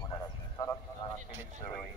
同じ、さらに、あなたに強い、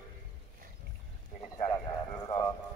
ベネチアリア、ルーカー、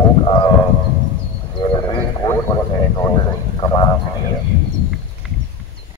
Facebook, um, there is a great quote was encountered